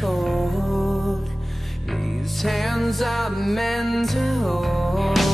cold. These hands are meant to hold.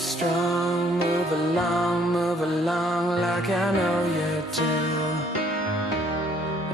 strong, move along, move along like I know you do.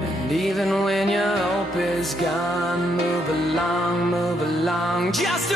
And even when your hope is gone, move along, move along, just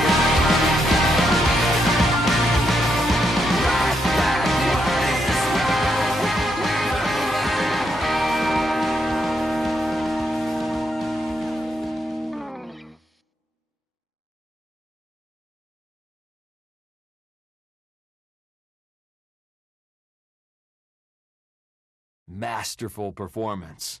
masterful performance.